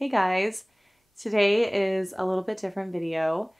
Hey guys, today is a little bit different video.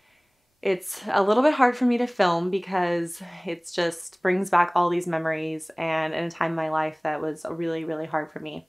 It's a little bit hard for me to film because it's just brings back all these memories and in a time in my life that was really, really hard for me.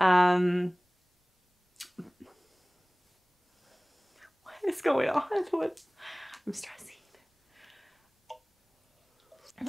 Um, what is going on? What? I'm stressing.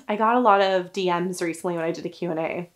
I got a lot of DMs recently when I did a Q&A.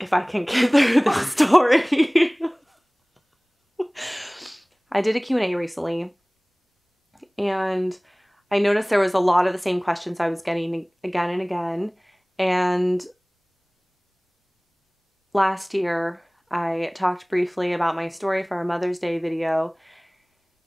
If I can get through this story. I did a Q&A recently and I noticed there was a lot of the same questions I was getting again and again. And last year, I talked briefly about my story for our Mother's Day video,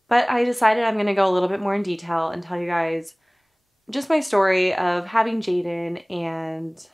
but I decided I'm going to go a little bit more in detail and tell you guys just my story of having Jaden and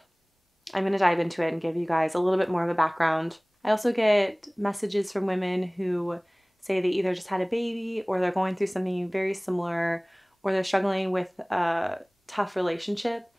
I'm going to dive into it and give you guys a little bit more of a background. I also get messages from women who say they either just had a baby or they're going through something very similar or they're struggling with a tough relationship.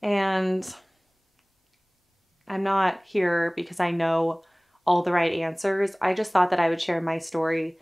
And I'm not here because I know all the right answers. I just thought that I would share my story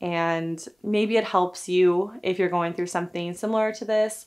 and maybe it helps you if you're going through something similar to this.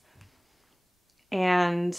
And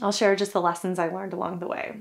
I'll share just the lessons I learned along the way.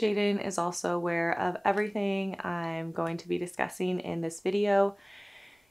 Jaden is also aware of everything I'm going to be discussing in this video.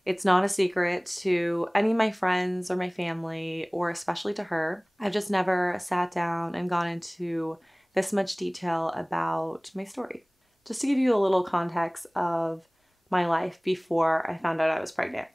It's not a secret to any of my friends or my family, or especially to her. I've just never sat down and gone into this much detail about my story. Just to give you a little context of my life before I found out I was pregnant.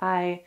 I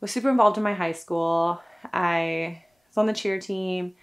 was super involved in my high school. I was on the cheer team.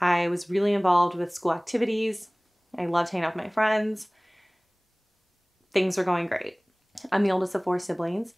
I was really involved with school activities. I loved hanging out with my friends. Things were going great. I'm the oldest of four siblings,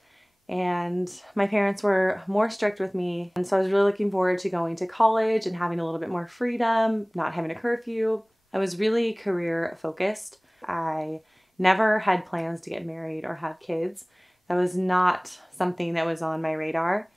and my parents were more strict with me. And so I was really looking forward to going to college and having a little bit more freedom, not having a curfew. I was really career focused. I never had plans to get married or have kids. That was not something that was on my radar.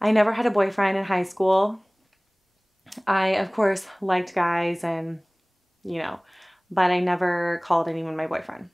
I never had a boyfriend in high school. I, of course, liked guys and, you know, but I never called anyone my boyfriend.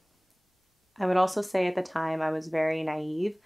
I would also say at the time I was very naive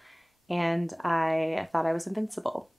and I thought I was invincible.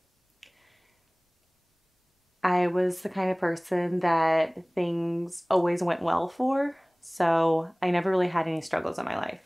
I was the kind of person that things always went well for, so I never really had any struggles in my life.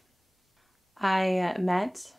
I met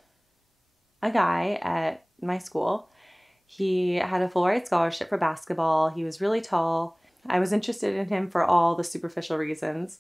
a guy at my school he had a full ride scholarship for basketball. He was really tall. I was interested in him for all the superficial reasons.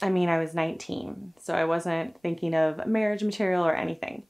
I mean, I was 19, so I wasn't thinking of marriage material or anything.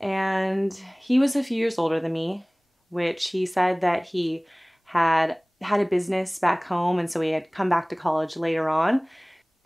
And he was a few years older than me, which he said that he had had a business back home and so he had come back to college later on.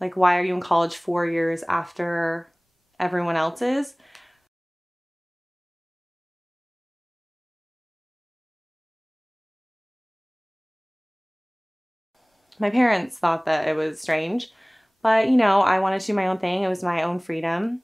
Like, why are you in college four years after everyone else is? My parents thought that it was strange, but you know, I wanted to do my own thing. It was my own freedom.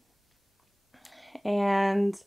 And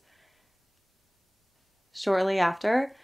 shortly after,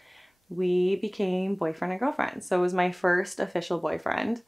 we became boyfriend and girlfriend. So it was my first official boyfriend.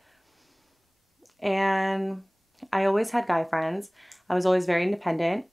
And I always had guy friends. I was always very independent.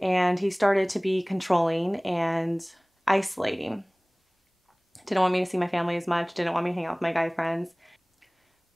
And he started to be controlling and isolating. Didn't want me to see my family as much, didn't want me to hang out with my guy friends.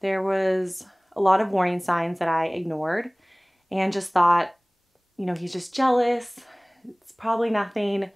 There was a lot of warning signs that I ignored and just thought, you know, he's just jealous. It's probably nothing.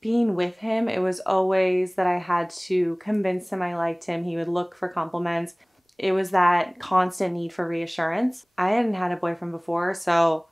Being with him, it was always that I had to convince him I liked him. He would look for compliments. It was that constant need for reassurance. I hadn't had a boyfriend before, so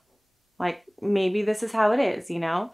like maybe this is how it is, you know?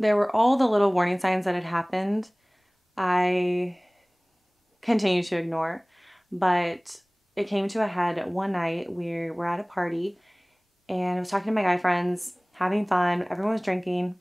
There were all the little warning signs that had happened. I continue to ignore. But it came to a head one night. We were at a party and I was talking to my guy friends, having fun. Everyone was drinking.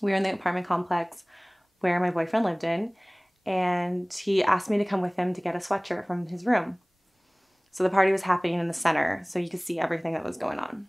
We were in the apartment complex where my boyfriend lived in, and he asked me to come with him to get a sweatshirt from his room. So the party was happening in the center, so you could see everything that was going on.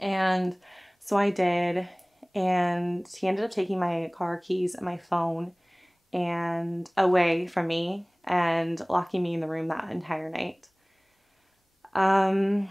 And so I did, and he ended up taking my car keys and my phone and away from me and locking me in the room that entire night. Um,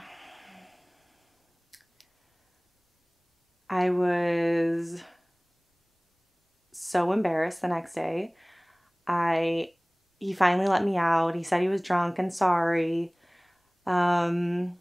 I was so embarrassed the next day. I he finally let me out. He said he was drunk and sorry. Um,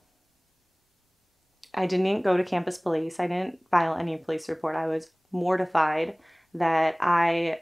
I didn't go to campus police. I didn't file any police report. I was mortified that I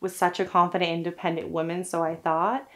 was such a confident, independent woman, so I thought,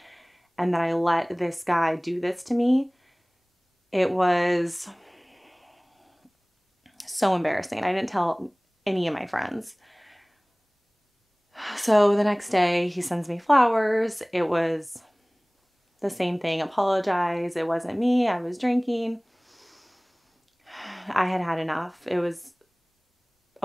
and that I let this guy do this to me. It was so embarrassing. I didn't tell any of my friends. So the next day, he sends me flowers. It was the same thing apologize. It wasn't me. I was drinking. I had had enough. It was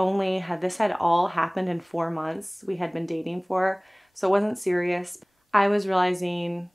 only had this had all happened in 4 months. We had been dating for, so it wasn't serious. I was realizing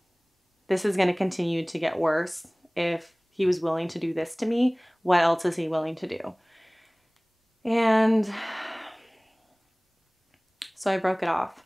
this is going to continue to get worse if he was willing to do this to me. What else is he willing to do? And so I broke it off.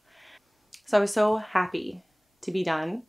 So I was so happy to be done.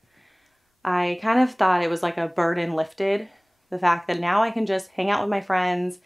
I kind of thought it was like a burden lifted. The fact that now I can just hang out with my friends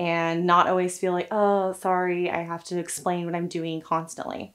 and not always feel like, oh, sorry, I have to explain what I'm doing constantly.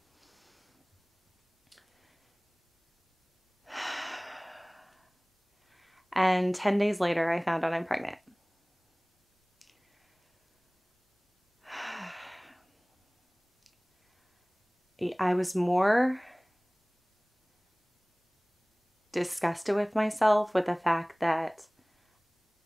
And 10 days later, I found out I'm pregnant. I was more disgusted with myself with the fact that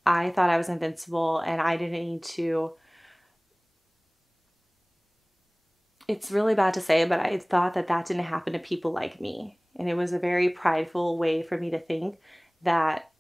I thought I was invincible and I didn't need to. It's really bad to say, but I thought that that didn't happen to people like me. And it was a very prideful way for me to think that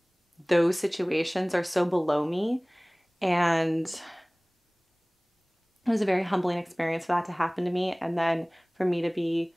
those situations are so below me. And it was a very humbling experience for that to happen to me. And then for me to be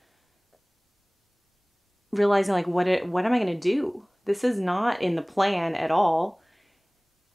realizing like what it, what am I going to do? This is not in the plan at all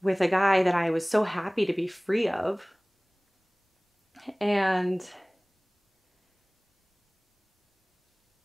with a guy that I was so happy to be free of. And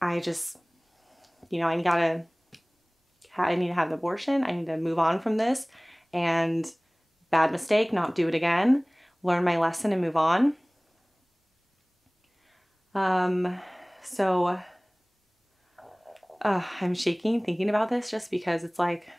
I just you know, I got to I need to have an abortion. I need to move on from this and bad mistake, not do it again. Learn my lesson and move on. Um, so uh, I'm shaking thinking about this just because it's like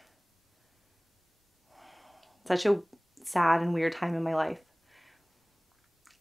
such a sad and weird time in my life.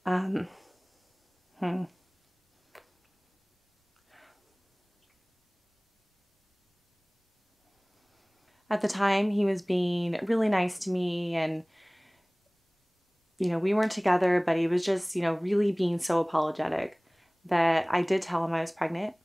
Um, hmm. At the time, he was being really nice to me and you know, we weren't together, but he was just, you know, really being so apologetic that I did tell him I was pregnant.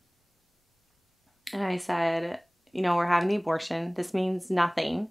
And I said, you know, we're having the abortion. This means nothing.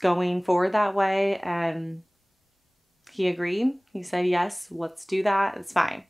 Going forward that way. And he agreed. He said, yes, let's do that. It's fine.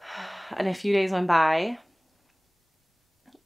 And a few days went by,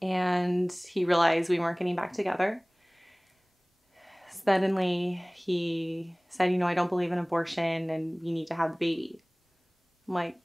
and he realized we weren't getting back together. Suddenly, he said, You know, I don't believe in abortion and you need to have the baby. I'm like,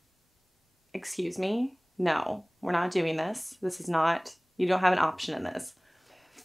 excuse me? No, we're not doing this. This is not, you don't have an option in this.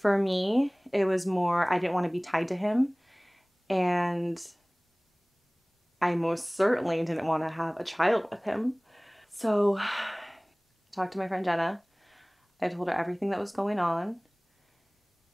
For me, it was more, I didn't want to be tied to him. And I most certainly didn't want to have a child with him. So I talked to my friend Jenna. I told her everything that was going on.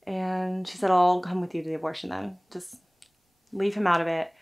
And she said, I'll come with you to the abortion then. Just leave him out of it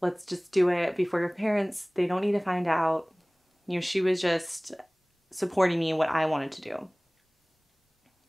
let's just do it before your parents they don't need to find out you know she was just supporting me what i wanted to do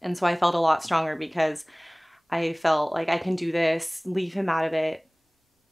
and so i felt a lot stronger because i felt like i can do this leave him out of it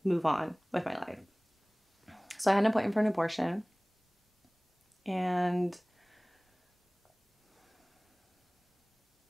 move on with my life so i had an appointment for an abortion and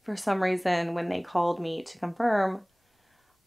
for some reason when they called me to confirm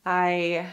i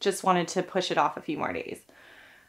just wanted to push it off a few more days.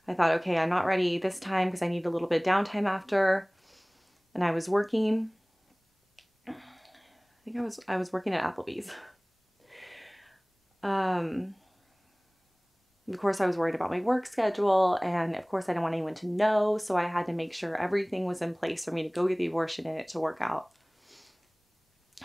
I thought, okay, I'm not ready this time because I need a little bit of downtime after. And I was working. I think I was I was working at Applebee's. Um of course I was worried about my work schedule and of course I didn't want anyone to know, so I had to make sure everything was in place for me to go get the abortion and it to work out.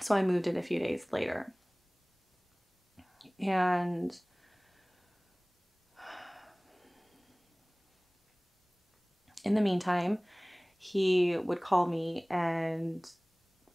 So I moved in a few days later. And in the meantime, he would call me and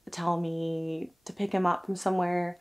tell me to pick him up from somewhere.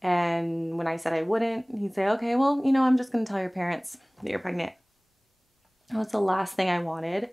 And when I said I wouldn't, he'd say, okay, well, you know, I'm just going to tell your parents that you're pregnant. That was the last thing I wanted.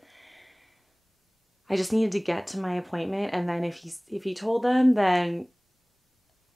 I just needed to get to my appointment and then if he if he told them then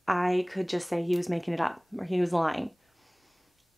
I could just say he was making it up or he was lying.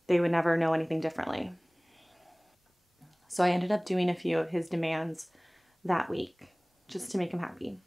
They would never know anything differently. So I ended up doing a few of his demands that week just to make him happy.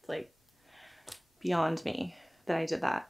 It's like beyond me that I did that.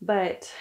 But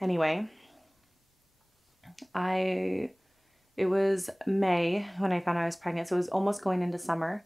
anyway, I it was May when I found I was pregnant, so it was almost going into summer.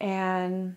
And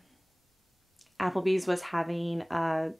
Applebee's was having a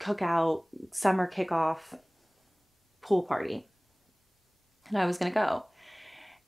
cookout summer kickoff pool party. And I was going to go.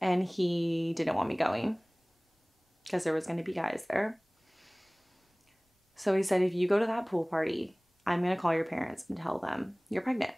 And he didn't want me going because there was going to be guys there. So he said, if you go to that pool party, I'm going to call your parents and tell them you're pregnant.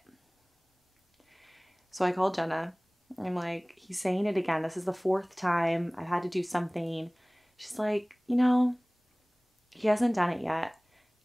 So I called Jenna. I'm like, he's saying it again. This is the fourth time I've had to do something. She's like, you know, he hasn't done it yet.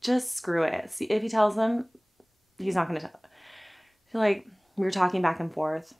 Just screw it. See if he tells them, he's not gonna tell. I like we were talking back and forth.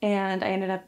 And I ended up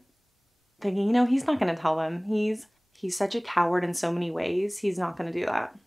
thinking, you know, he's not gonna tell them. He's he's such a coward in so many ways. He's not gonna do that.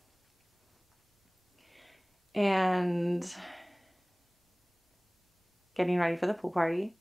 And getting ready for the pool party.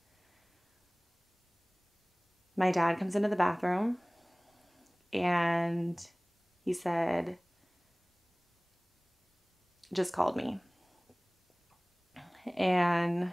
My dad comes into the bathroom and he said, just called me. And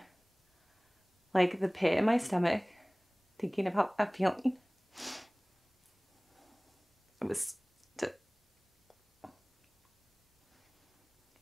like the pit in my stomach, thinking about that feeling. It was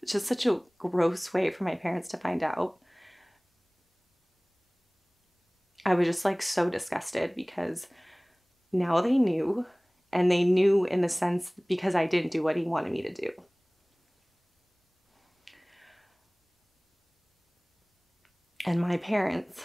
just such a gross way for my parents to find out. I was just like so disgusted because now they knew, and they knew in the sense because I didn't do what he wanted me to do. And my parents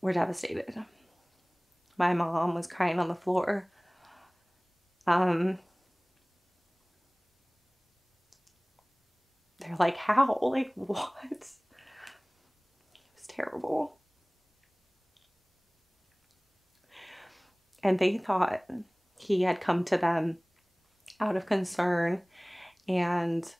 were devastated. My mom was crying on the floor. Um, they're like, How? Like, what? It was terrible. And they thought he had come to them out of concern and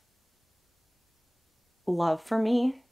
love for me.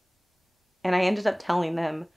And I ended up telling them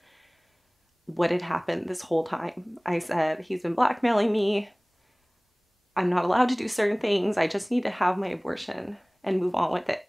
what had happened this whole time. I said, He's been blackmailing me. I'm not allowed to do certain things. I just need to have my abortion and move on with it.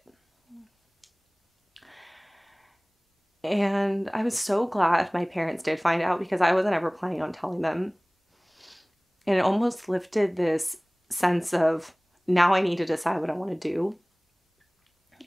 And I was so glad my parents did find out because I wasn't ever planning on telling them. And it almost lifted this sense of now I need to decide what I want to do.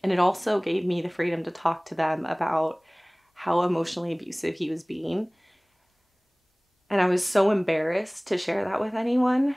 And it also gave me the freedom to talk to them about how emotionally abusive he was being. And I was so embarrassed to share that with anyone,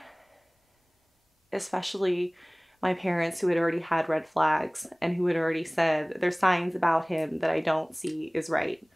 especially my parents who had already had red flags and who had already said there's signs about him that I don't see is right.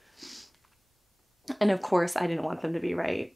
And of course, I didn't want them to be right.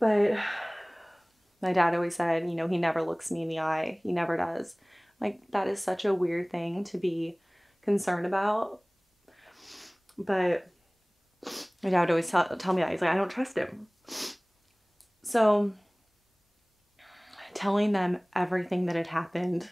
But my dad always said, you know, he never looks me in the eye. He never does. Like, that is such a weird thing to be concerned about. But my dad would always tell, tell me that. He's like, I don't trust him. So telling them everything that had happened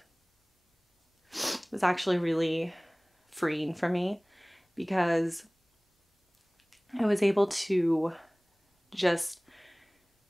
was actually really freeing for me because I was able to just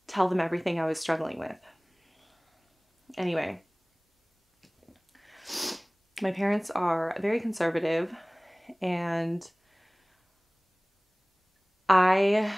tell them everything I was struggling with. Anyway, my parents are very conservative and I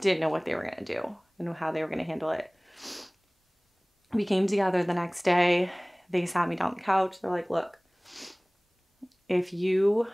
didn't know what they were going to do and how they were going to handle it we came together the next day. They sat me down on the couch. They're like, look, if you,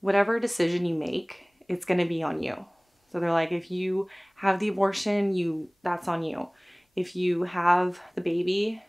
whatever decision you make, it's going to be on you. So they're like, if you have the abortion, you that's on you. If you have the baby,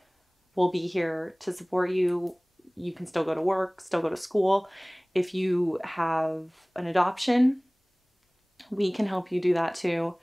we'll be here to support you. You can still go to work, still go to school. If you have an adoption, we can help you do that too.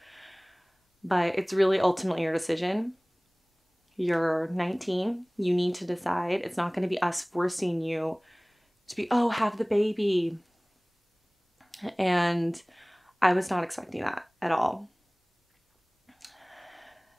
But it's really ultimately your decision. You're 19. You need to decide. It's not going to be us forcing you to be, oh, have the baby. And I was not expecting that at all.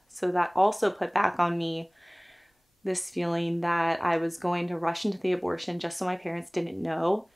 So that also put back on me this feeling that I was going to rush into the abortion just so my parents didn't know.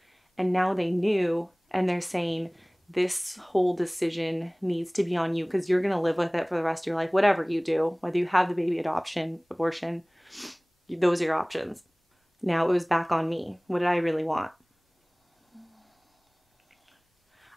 And now they knew, and they're saying, this whole decision needs to be on you because you're going to live with it for the rest of your life, whatever you do, whether you have the baby, adoption, abortion, those are your options. Now it was back on me. What did I really want?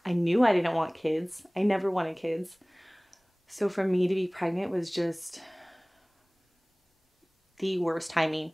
I knew I didn't want kids. I never wanted kids. So for me to be pregnant was just the worst timing.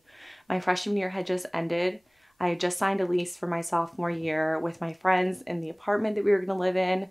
My freshman year had just ended. I had just signed a lease for my sophomore year with my friends in the apartment that we were going to live in.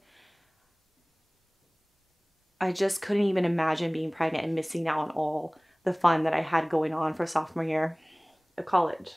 I just couldn't even imagine being pregnant and missing out on all the fun that I had going on for sophomore year of college.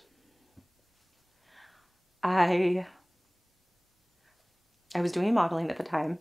I I was doing modeling at the time.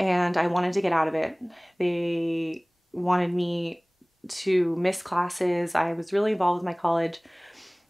And I wanted to get out of it. They wanted me to miss classes. I was really involved with my college.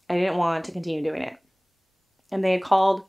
I didn't want to continue doing it. And they had called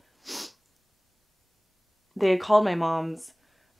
they had called my mom's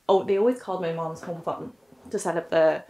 oh, they always called my mom's home phone to set up the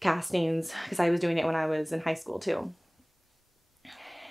castings because I was doing it when I was in high school too.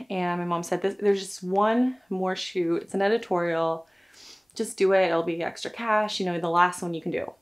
And my mom said this there's just one more shoot. It's an editorial. Just do it. It'll be extra cash, you know, the last one you can do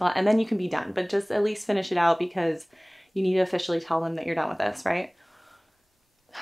and then you can be done. But just at least finish it out because you need to officially tell them that you're done with this, right?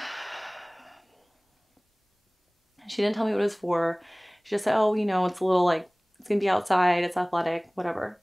She didn't tell me what it was for. She just said, oh, you know, it's a little like, it's gonna be outside, it's athletic, whatever.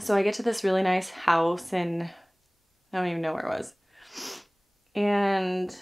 So I get to this really nice house and I don't even know where it was. And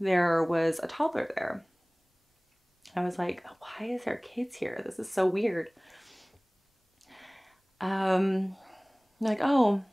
there was a toddler there. I was like, why is there kids here? This is so weird um, like, oh,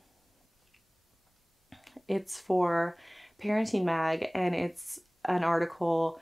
it's for Parenting Mag and it's an article.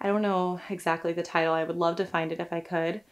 I don't know exactly the title. I would love to find it if I could.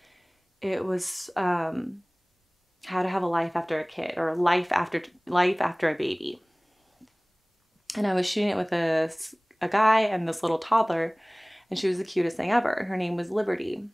It was um, how to have a life after a kid or life after life after a baby. And I was shooting it with a, a guy and this little toddler, and she was the cutest thing ever. Her name was Liberty.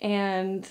And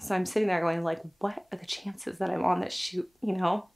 so I'm sitting there going like, what are the chances that I'm on this shoot, you know?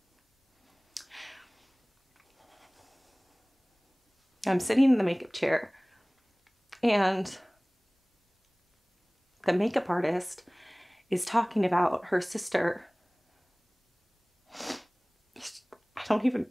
I'm sitting in the makeup chair and the makeup artist is talking about her sister. I don't even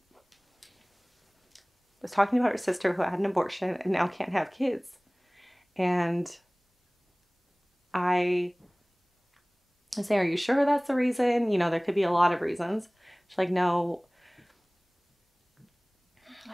was talking about her sister who had an abortion and now can't have kids. And I I say, Are you sure that's the reason? You know, there could be a lot of reasons. She's like, No.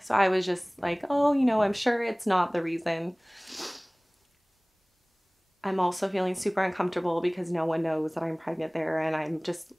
So I was just like, Oh, you know, I'm sure it's not the reason. I'm also feeling super uncomfortable because no one knows that I'm pregnant there and I'm just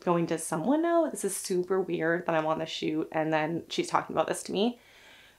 going to someone know. This is super weird that I'm on the shoot and then she's talking about this to me.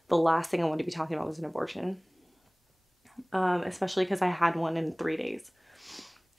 The last thing I wanted to be talking about was an abortion. Um, especially because I had one in three days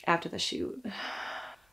after the shoot.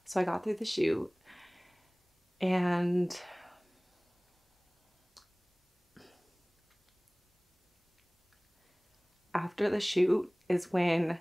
So I got through the shoot and after the shoot is when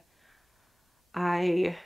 I